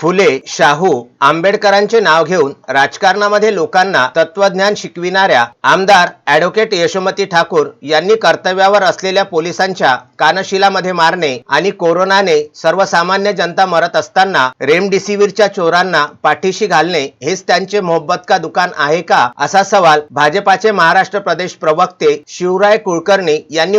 फुले शाहू आंबेडकरांचे नाव घेऊन राजकारणामध्ये लोकांना तत्वज्ञान शिकविणाऱ्या आमदार ॲडव्होकेट यशोमती ठाकूर यांनी कर्तव्यावर असलेल्या पोलिसांच्या कानशिलामध्ये मारणे आणि कोरोनाने सर्वसामान्य जनता मरत असताना रेमडिसिव्हिरच्या चोरांना पाठीशी घालणे हेच त्यांचे मोहब्बत का दुकान आहे का असा सवाल भाजपाचे महाराष्ट्र प्रदेश प्रवक्ते शिवराय कुलकर्णी यांनी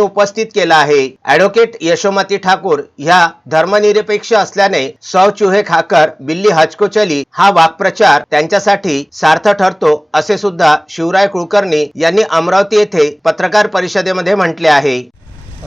उपस्थित केला आहे. ॲडव्होकेट यशोमती ठाकूर ह्या धर्मनिरपेक्ष असल्याने सौ चुहे खाकर बिल्ली हजको चली हा वाक्प्रचार त्यांच्यासाठी सार्थ ठरतो असे सुद्धा शिवराय कुलकर्णी यांनी अमरावती येथे पत्रकार परिषदेमध्ये म्हटले आहे.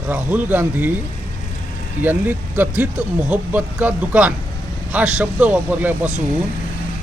राहुल गांधी यांनी कथित मोहब्बत का दुकान हा शब्द वापरल्यापासून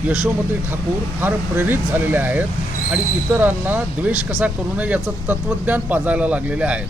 यशोमती ठाकूर फार प्रेरित झालेले आहेत आणि इतरांना द्वेष कसा करू नये याचं तत्त्वज्ञान पाजायला लागलेले आहेत.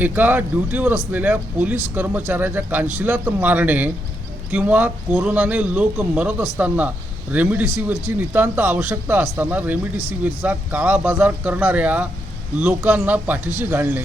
एका ड्युटीवर असलेल्या पोलीस कर्मचाऱ्याच्या कानशिलात मारणे किंवा कोरोनाने लोक मरत असताना रेमडिसिवीरची नितांत आवश्यकता असताना रेमडिसिवीरचा काळा बाजार करणाऱ्या लोकांना पाठीशी घालणे.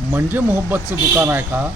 म्हणजे मोहब्बतचं दुकान आहे का?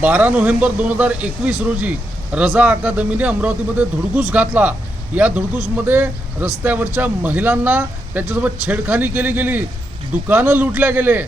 बारा नोव्हेंबर दोन हजार एकवीस रोजी रजा अकादमीने अमरावतीमध्ये धुडगूस घातला. या धुडगूसमध्ये रस्त्यावरच्या महिलांना त्यांच्यासोबत छेडखानी केली गेली. दुकानं लुटल्या गेले.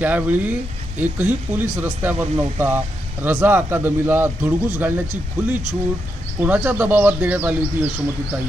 त्यावेळी एकही पोलीस रस्त्यावर नव्हता. रजा अकादमीला धुडगूस घालण्याची खुली छूट कोणाच्या दबावात देण्यात आली होती यशोमतीताई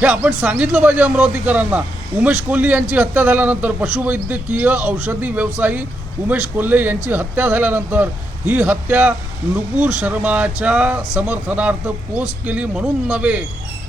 हे आपण सांगितलं पाहिजे अमरावतीकरांना. उमेश कोल्हे यांची हत्या झाल्यानंतर पशुवैद्यकीय औषधी व्यवसायी उमेश कोल्हे यांची हत्या झाल्यानंतर ही हत्या नुपूर शर्माच्या समर्थनार्थ पोस्ट केली म्हणून नव्हे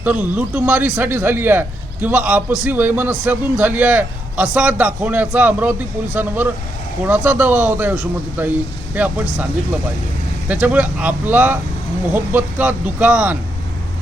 तर लुटमारीसाठी झाली आहे किंवा आपसी वैमनस्यातून झाली आहे असा दाखवण्याचा अमरावती पोलिसांवर कोणाचा दबाव होता यशोमतीताई हे आपण सांगितलं पाहिजे. त्याच्यामुळे आपला मोहब्बत का दुकान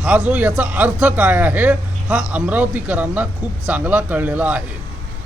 हा जो याचा अर्थ काय आहे हा अमरावतीकरांना खूप चांगला कळलेला आहे.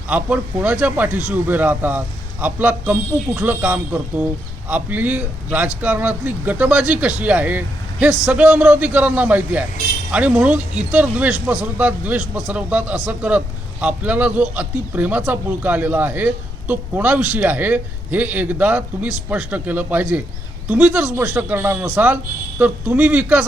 आपण कोणाच्या पाठीशी उभे राहतात आपला कंपू कुठलं काम करतो आपली राजकारणातली गटबाजी कशी आहे हे सगळं अमरावतीकरांना माहिती आहे. आणि म्हणून इतर द्वेष पसरवतात द्वेष पसरवतात असं करत आपल्याला जो अतिप्रेमाचा पुळका आलेला आहे तो कोणाविषयी आहे हे एकदा तुम्ही स्पष्ट केलं पाहिजे. तुम्ही जर स्पष्ट करणार नसाल तर तुम्ही विकास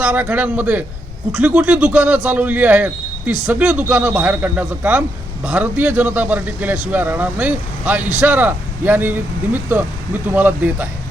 आराखड्यांमध्ये कुठली कुठली दुकानं चालवलेली आहेत ती सगळी दुकानं बाहेर काढण्याचं काम भारतीय जनता पार्टी केल्याशिवाय राहणार नाही. हा इशारा या निमित्त मी तुम्हाला देत आहे.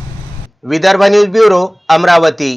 Vidarbha news bureau Amravati.